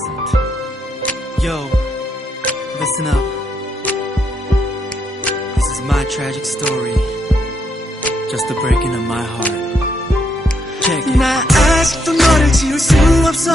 present. Yo, listen up. This is my tragic story. Just the breaking of my heart. Check it. 나 아직도 너를 지울 수 없어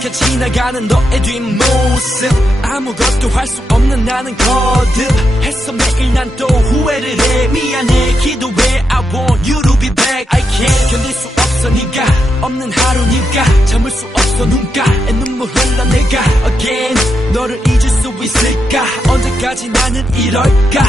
비켜 지나가는 너의 뒷모습. 아무것도 할 수 없는 나는 거듭해서 매일 난 또 후회를 해. 미안해. 기도해. I want you to be back. I can't 견딜 수 없어 네가. 없는 하루니까 참을 수 없어 눈가에 눈물 흘러 내가. Again 너를 잊을 수 있을까? 언제까지 나는 이럴까?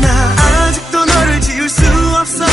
나 아직도 너를 지울 수 없어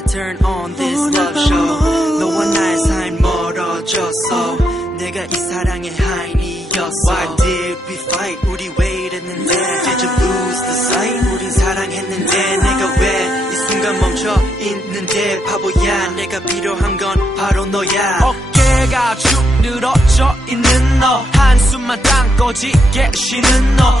on this love show. 너와 나의 삶 멀어졌어 내가 이 사랑의 하인이었어 Why did we fight? 우리 왜 이랬는데? Did you lose the sight? 우린 사랑했는데. 내가 왜 이 순간 멈춰 있는데? 바보야 내가 필요한 건 바로 너야. 어깨가 쭉 늘어져 있는 너. 한숨만 땅 꺼지게 쉬는 너.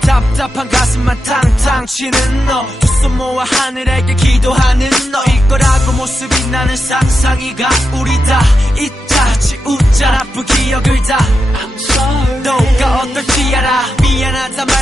답답한 가슴만 탕탕 치는 너. 두 손 모아 하늘에게 기도하는 너일 거라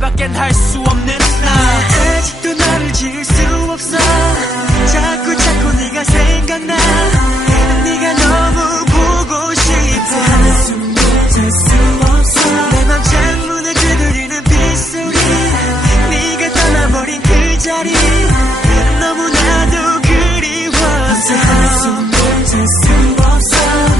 말밖엔 할 수 없는 나. 아직도 나를 지울 수 없어. 자꾸 자꾸 네가 생각나. 네가 너무 보고 싶어. 내맘 창문을 두드리는 빗소리. 네가 떠나버린 그 자리. 너무나도 그리워서.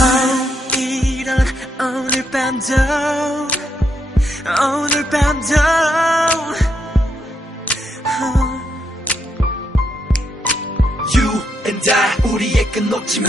어, 이런 오늘 밤도 오늘 밤도 You and I 우리의 끝 놓지 마.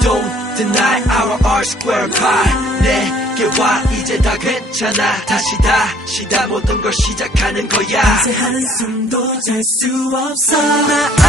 Don't deny our R square pie. 내게 와 이제 다 괜찮아. 다시 다시 다 모든 걸 시작하는 거야. 이제 한숨도 잘 수 없어. 수 없어